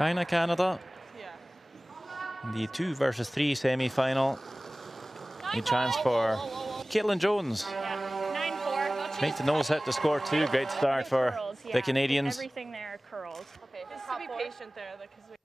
China, Canada. Yeah. The two versus three semi-final. A chance for Caitlin Jones. Nine four. Make the nose hit to score two. Great start for Curls, yeah. the Canadians. Everything there curls. Okay, just to be patient there, because we.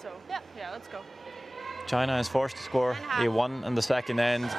So Yeah. yeah, let's go. China is forced to score a one in the second end.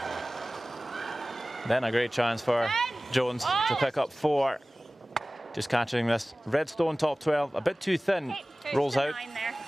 Then a great chance for Jones to oh. pick up four. Just catching this redstone top 12, a bit too thin, rolls out,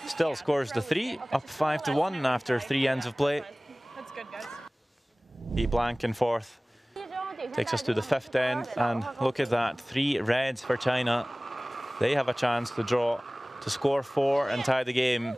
still scores the three, up five to one after three ends of play. That's good, guys. The blank and fourth takes us to the fifth end, and look at that, three reds for China. They have a chance to draw, to score four and tie the game,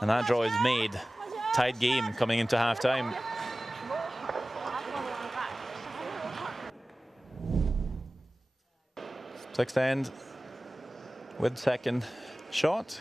and that draw is made. Tied game coming into halftime. Sixth end with second shot.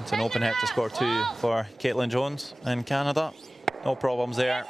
It's an open hit to score two for Caitlin Jones in Canada. No problems there.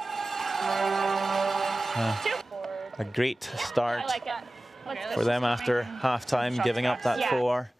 Uh, a great start I like it. Let's for them after half-time, giving up that Yeah. four.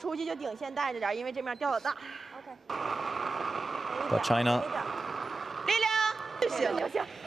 出去就顶线带着点，因为这面掉的大。 But China 力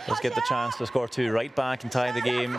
Let's get the chance to score two right back and tie the game.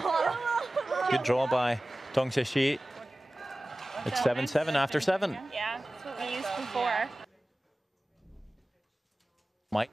Good draw by Tong Shi. It's 7-7 after 7. Yeah, that's what we used before. Mike.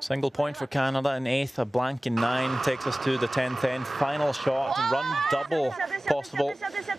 Single point for Canada in eighth, a blank in nine takes us to the 10th end. final shot. Run double possible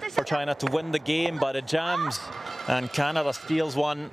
for China to win the game, but it jams and Canada steals one,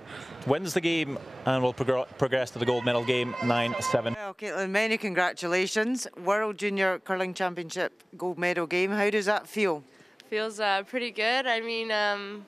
wins the game, and will progr progress to the gold medal game 9-7. Well, Caitlin, many congratulations. World Junior Curling Championship gold medal game. How does that feel? Feels uh, pretty good. I mean, um,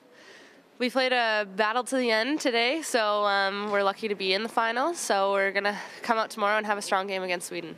we played a battle to the end today, so um, we're lucky to be in the final. So we're gonna come out tomorrow and have a strong game against Sweden.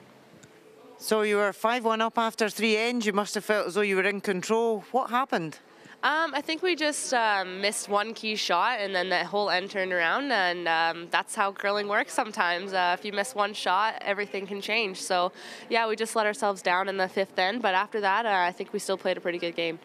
So you were 5-1 up after three ends. You must have felt as though you were in control. What happened? Um, I think we just um, missed one key shot, and then the whole end turned around, and um, that's how curling works sometimes. Uh, if you miss one shot, everything can change. So, yeah, we just let ourselves down in the fifth end, but after that, uh, I think we still played a pretty good game.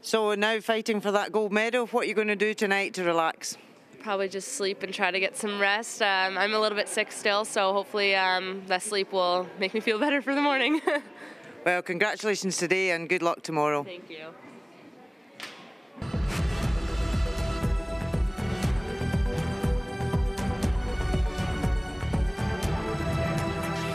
So now fighting for that gold medal. What are you going to do tonight to relax? Probably just sleep and try to get some rest. Um, I'm a little bit sick still, so hopefully um, that sleep will make me feel better for the morning. Well, congratulations today and good luck tomorrow. Thank you.